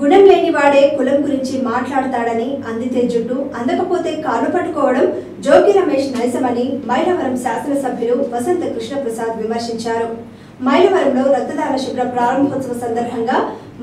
గుణం లేని వాడే కులం గురించి మాట్లాడతాడని అందితే జుట్టు అందకపోతే కాలు పట్టుకోవడం జోగి రమేష్ నైజమని మైలవరం శాసనసభ్యులు వసంత కృష్ణప్రసాద్ విమర్శించారు. మైలవరంలో రక్తదాన శిబిర ప్రారంభోత్సవ సందర్భంగా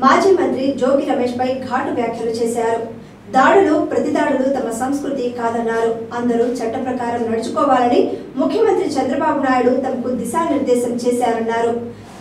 మాజీ మంత్రి జోగి రమేష్ పై ఘాటు వ్యాఖ్యలు చేశారు. దాడులు ప్రతిదాడులు తమ సంస్కృతి కాదన్నారు. అందరూ చట్ట ప్రకారం నడుచుకోవాలని ముఖ్యమంత్రి చంద్రబాబు నాయుడు తమకు దిశానిర్దేశం చేశారన్నారు.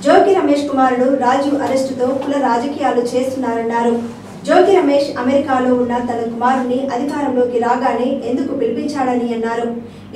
జోగి రమేష్ కుమారుడు రాజు అరెస్టుతో కుల రాజకీయాలు చేస్తున్నారన్నారు. జోగి రమేష్ అమెరికాలో ఉన్న తన కుమారుణ్ణి అధికారంలోకి రాగానే ఎందుకు పిలిపించాడని అన్నారు.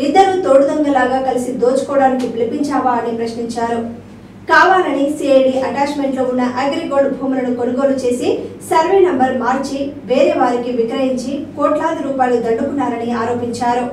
ఇద్దరు తోడుదొంగలాగా కలిసి దోచుకోవడానికి పిలిపించావా అని ప్రశ్నించారు. కావాలని సిఐడి అటాచ్మెంట్లో ఉన్న అగ్రిగోల్డ్ భూములను కొనుగోలు చేసి సర్వే నంబర్ మార్చి వేరే వారికి విక్రయించి కోట్లాది రూపాయలు దండుకున్నారని ఆరోపించారు.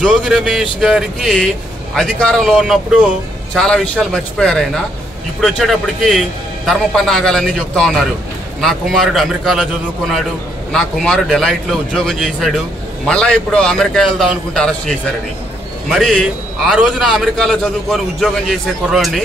జోగి రమేష్ గారికి అధికారంలో ఉన్నప్పుడు చాలా విషయాలు మర్చిపోయారు ఆయన. ఇప్పుడు వచ్చేటప్పటికి ధర్మపన్నాగాలన్నీ చెప్తా ఉన్నారు. నా కుమారుడు అమెరికాలో చదువుకున్నాడు నా కుమారుడు డెలైట్లో ఉద్యోగం చేశాడు మళ్ళీ ఇప్పుడు అమెరికా వెళ్దాం అనుకుంటే అరెస్ట్ చేశారని. మరి ఆ రోజున అమెరికాలో చదువుకొని ఉద్యోగం చేసే కుర్రోడిని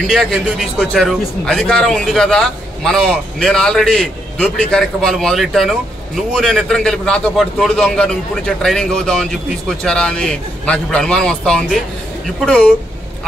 ఇండియాకి ఎందుకు తీసుకొచ్చారు? అధికారం ఉంది కదా మనం నేను ఆల్రెడీ దోపిడీ కార్యక్రమాలు మొదలెట్టాను. నువ్వు నేను ఇద్దరం కలిపి నాతో పాటు తోడు దొంగ నువ్వు ఇప్పుడు నుంచే ట్రైనింగ్ అవుదావు అని చెప్పి తీసుకొచ్చారా అని నాకు ఇప్పుడు అనుమానం వస్తూ ఉంది. ఇప్పుడు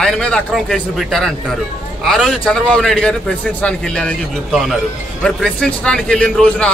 ఆయన మీద అక్రమ కేసులు పెట్టారంటున్నారు. ఆ రోజు చంద్రబాబు నాయుడు గారిని ప్రశ్నించడానికి వెళ్ళానని చెప్పి చెప్తా ఉన్నారు. మరి ప్రశ్నించడానికి వెళ్ళిన రోజున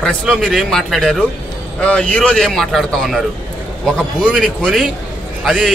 ప్రెస్లో మీరు ఏం మాట్లాడారు? ఈరోజు ఏం మాట్లాడుతూ ఉన్నారు? ఒక భూమిని కొని అది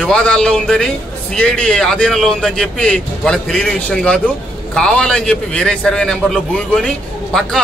వివాదాల్లో ఉందని సిఐడి ఆధీనంలో ఉందని చెప్పి వాళ్ళకి తెలియని విషయం కాదు. కావాలని చెప్పి వేరే సర్వే నెంబర్లో భూమి కొని పక్క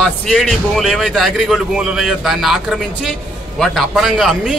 ఆ సిఐడి భూములు ఏవైతే అగ్రిగోల్డ్ భూములు ఉన్నాయో దాన్ని ఆక్రమించి వాటిని అప్పనంగా అమ్మి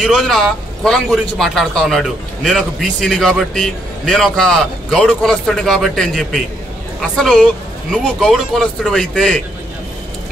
ఈ రోజున కులం గురించి మాట్లాడుతూ ఉన్నాడు. నేను ఒక బీసీని కాబట్టి నేను ఒక గౌడు కులస్తుడిని కాబట్టి అని చెప్పి. అసలు నువ్వు గౌడు కులస్తుడు అయితే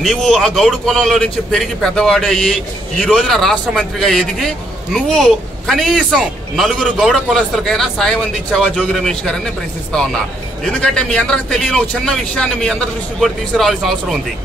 నీవు ఆ గౌడు కులంలో నుంచి పెరిగి పెద్దవాడయ్యి ఈ రోజున రాష్ట్ర మంత్రిగా ఎదిగి నువ్వు కనీసం నలుగురు గౌడ కులస్తులకైనా సాయం అందించావా? జోగి రమేష్ గారని నేను ప్రశ్నిస్తా ఉన్నా. ఎందుకంటే మీ అందరికి తెలియని ఒక చిన్న విషయాన్ని మీ అందరి దృష్టికి కూడా తీసుకురావాల్సిన అవసరం ఉంది.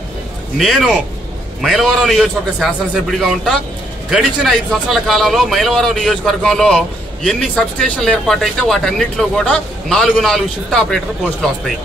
నేను మైలవరం నియోజకవర్గ శాసనసభ్యుడిగా ఉంటా. గడిచిన ఐదు సంవత్సరాల కాలంలో మైలవరం నియోజకవర్గంలో ఎన్ని సబ్స్టేషన్లు ఏర్పాటైతే వాటన్నిటిలో కూడా నాలుగు నాలుగు షిఫ్ట్ ఆపరేటర్ పోస్టులు వస్తాయి.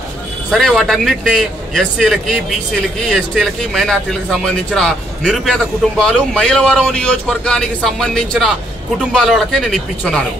సరే వాటన్నిటిని ఎస్సీలకి బీసీలకి ఎస్టీలకి మైనార్టీలకు సంబంధించిన నిరుపేద కుటుంబాలు మైలవరం నియోజకవర్గానికి సంబంధించిన కుటుంబాల వాళ్ళకే నేను ఇప్పించున్నాను.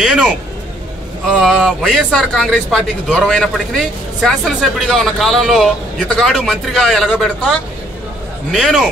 నేను వైఎస్ఆర్ కాంగ్రెస్ పార్టీకి దూరం అయినప్పటికీ శాసనసభ్యుడిగా ఉన్న కాలంలో ఇతగాడు మంత్రిగా ఎలగబెడతా నేను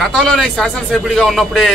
గతంలోనే శాసనసభ్యుడిగా ఉన్నప్పుడే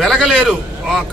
వెలగలేరు.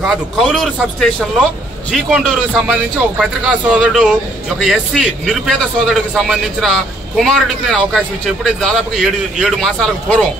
కాదు కౌలూరు సబ్స్టేషన్లో జీకొండూరుకు సంబంధించి ఒక పత్రికా సోదరుడు ఒక ఎస్సీ నిరుపేద సోదరుడికి సంబంధించిన కుమారుడికి నేను అవకాశం ఇచ్చాను ఇప్పుడు దాదాపుగా ఏడు ఏడు మాసాలకు పూర్వం.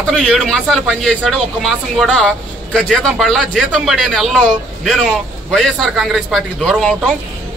అతను ఏడు మాసాలు పనిచేశాడు ఒక్క మాసం కూడా ఇక జీతం పడలా. జీతం పడే నెలలో నేను వైఎస్ఆర్ కాంగ్రెస్ పార్టీకి దూరం అవటం.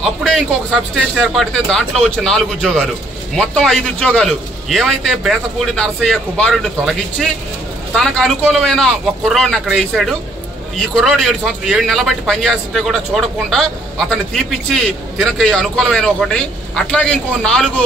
అప్పుడే ఇంకొక సబ్స్టేషన్ ఏర్పడితే దాంట్లో వచ్చే నాలుగు ఉద్యోగాలు. మొత్తం ఐదు ఉద్యోగాలు. ఏమైతే బేతపూడి నరసయ్య కుమారుడిని తొలగించి తనకు అనుకూలమైన ఒక కుర్రోడిని అక్కడ వేసాడు ఈ కుర్రోడు ఏడు సంవత్సరాలు ఏడు నెలల బట్టి పనిచేస్తుంటే కూడా చూడకుండా అతన్ని తీపిచ్చి తినకి అనుకూలమైన ఒకటి. అట్లాగే ఇంకో నాలుగు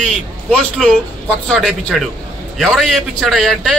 ఈ పోస్టులు కొత్త చోట వేయించాడు ఎవరో వేయించాడు అంటే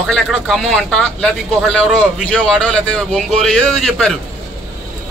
ఒకళ్ళు ఎక్కడో ఖమ్మం అంట లేకపోతే ఇంకొకళ్ళు ఎవరో విజయవాడ లేకపోతే ఒంగోలు ఏదేదో చెప్పారు.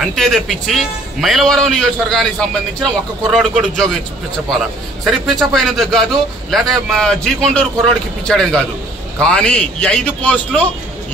అంతే తెప్పించి మైలవరం నియోజకవర్గానికి సంబంధించిన ఒక్క కుర్రాడు కూడా ఉద్యోగం ఇప్పించపాల సరే ఇప్పించపోయినది కాదు లేదా మా జీకొండూరు కుర్రాడికి ఇప్పించాడని కాదు. కానీ ఈ ఐదు పోస్టులు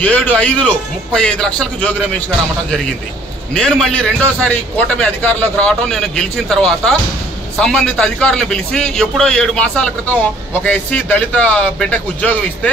ఏడు ఐదులు ముప్పై ఐదు లక్షలకు జోగి రమేష్ గారు అమ్మటం జరిగింది. నేను మళ్ళీ రెండోసారి కూటమి అధికారంలోకి రావడం నేను గెలిచిన తర్వాత సంబంధిత అధికారులను పిలిచి ఎప్పుడో ఏడు మాసాల క్రితం ఒక ఎస్సీ దళిత బిడ్డకు ఉద్యోగం ఇస్తే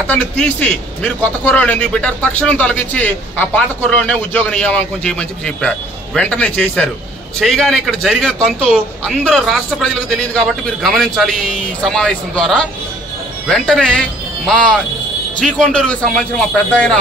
అతన్ని తీసి మీరు కొత్త కుర్రోడు ఎందుకు పెట్టారు? తక్షణం తొలగించి ఆ పాత కుర్రోడినే ఉద్యోగ నియామకం చేయమని చెప్పి చెప్పారు. వెంటనే చేశారు. చేయగానే ఇక్కడ జరిగిన తంతు అందరూ రాష్ట్ర ప్రజలకు తెలియదు కాబట్టి మీరు గమనించాలి ఈ సమావేశం ద్వారా. వెంటనే మా చీకొండూరుకు సంబంధించిన మా పెద్ద ఆయన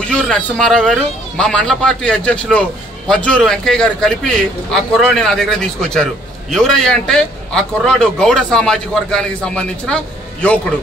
ఉజూరు నరసింహారావు గారు మా మండల పార్టీ అధ్యక్షులు పజ్జూరు వెంకయ్య గారు కలిపి ఆ కుర్రోడిని నా దగ్గర తీసుకొచ్చారు ఎవరయ్యా అంటే ఆ కుర్రాడు గౌడ సామాజిక వర్గానికి సంబంధించిన యువకుడు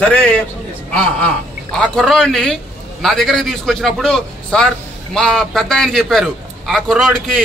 సరే ఆ, ఆ. కుర్రోడిని నా దగ్గరికి తీసుకొచ్చినప్పుడు సార్ మా పెద్ద ఆయన చెప్పారు ఆ కుర్రోడికి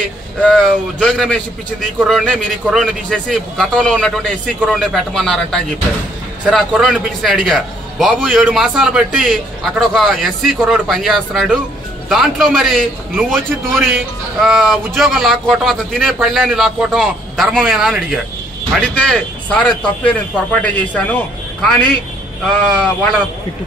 జోగి రమేష్ ఇప్పించింది ఈ కుర్రోడినే మీరు ఈ కుర్రోడిని తీసేసి గతంలో ఉన్నటువంటి ఎస్సీ కుర్రోడినే పెట్టమన్నారంట అని చెప్పారు సరే ఆ కుర్రోడిని పిలిచిన అడిగా బాబు ఏడు మాసాలు బట్టి అక్కడ ఒక ఎస్సీ కుర్రోడు పనిచేస్తున్నాడు. దాంట్లో మరి నువ్వు వచ్చి దూరి ఉద్యోగం లాక్కోవటం అతను తినే పళ్ళాన్ని లాక్కోవటం ధర్మమేనా అని అడిగాడు అడిగితే సరే తప్పే నేను పొరపాటే చేశాను. కానీ వాళ్ళ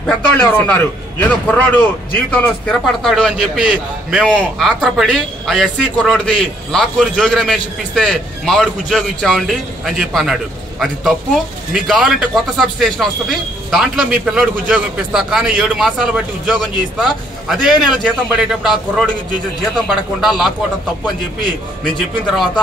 పెద్దవాళ్ళు ఎవరు ఉన్నారు. ఏదో కుర్రోడు జీవితంలో స్థిరపడతాడు అని చెప్పి మేము ఆత్రపడి ఆ ఎస్సీ కుర్రోడిది లాక్కోని జోగి రమేష్ ఇప్పిస్తే మావాడికి ఉద్యోగం ఇచ్చామండి అని చెప్పి అన్నాడు. అది తప్పు. మీకు కావాలంటే కొత్త సబ్ స్టేషన్ వస్తుంది. దాంట్లో మీ పిల్లోడికి ఉద్యోగం ఇప్పిస్తా కానీ ఏడు మాసాలు బట్టి ఉద్యోగం చేయిస్తా. అదే నెల జీతం పడేటప్పుడు ఆ కుర్రోడికి జీతం పడకుండా లాక్కోవడం తప్పు అని చెప్పి నేను చెప్పిన తర్వాత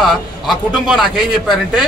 ఆ కుటుంబం నాకేం చెప్పారంటే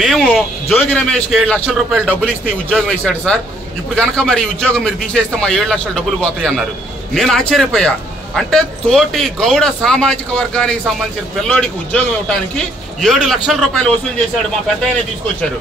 మేము జోగి రమేష్కి ఏడు లక్షల రూపాయలు డబ్బులు ఇస్తే ఉద్యోగం వేశాడు సార్. ఇప్పుడు కనుక మరి ఉద్యోగం మీరు తీసేస్తే మా ఏడు లక్షల డబ్బులు పోతాయి అన్నారు. నేను ఆశ్చర్యపోయా. అంటే తోటి గౌడ సామాజిక వర్గానికి సంబంధించిన పిల్లోడికి ఉద్యోగం ఇవ్వడానికి ఏడు లక్షల రూపాయలు వసూలు చేశాడు మా పెద్ద తీసుకొచ్చారు.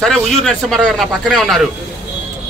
సరే ఉయ్యూరు నరసింహారావు గారు నా పక్కనే ఉన్నారు.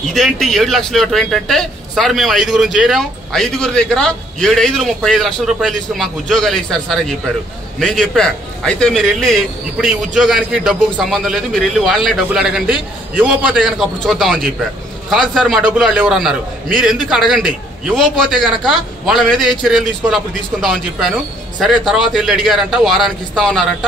ఇదేంటి ఏడు లక్షలు ఇవ్వటం ఏంటంటే సార్ మేము ఐదుగురు చేరాం ఐదుగురు దగ్గర ఏడు ఐదులు ముప్పై ఐదు లక్షల రూపాయలు తీసుకుని మాకు ఉద్యోగాలు వేశారు సార్ అని చెప్పారు. నేను చెప్పా అయితే మీరు వెళ్ళి ఇప్పుడు ఈ ఉద్యోగానికి డబ్బుకు సంబంధం లేదు మీరు వెళ్ళి వాళ్ళనే డబ్బులు అడగండి ఇవ్వకపోతే కనుక అప్పుడు చూద్దామని చెప్పారు కాదు సార్ మా డబ్బులు వాళ్ళు ఎవరన్నారు? మీరు ఎందుకు అడగండి? ఇవ్వకపోతే గనక వాళ్ళ మీద ఏ చర్యలు తీసుకోవాలి అప్పుడు తీసుకుందామని చెప్పాను. సరే తర్వాత వెళ్ళి అడిగారంట వారానికి ఇస్తామన్నారంట.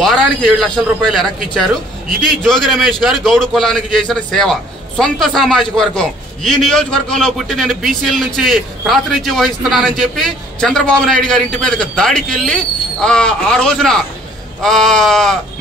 వారానికి ఏడు లక్షల రూపాయలు వెనక్కి ఇచ్చారు. ఇది జోగి రమేష్ గారు గౌడు కులానికి చేసిన సేవ. సొంత సామాజిక వర్గం. ఈ నియోజకవర్గంలో పుట్టి నేను బీసీల నుంచి ప్రాతినిధ్యం వహిస్తున్నానని చెప్పి చంద్రబాబు నాయుడు గారి ఇంటి మీదకి దాడికి వెళ్ళి ఆ, రోజున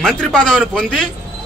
మంత్రి పదవిని పొంది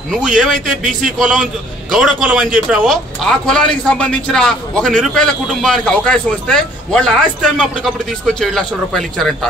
నువ్వు ఏమైతే బీసీ కులం గౌడ కులం అని చెప్పావో ఆ కులానికి సంబంధించిన ఒక నిరుపేద కుటుంబానికి అవకాశం వస్తే వాళ్ళ ఆస్తి అమ్మి అప్పటికప్పుడు తీసుకొచ్చి ఏడు లక్షల రూపాయలు ఇచ్చారంట.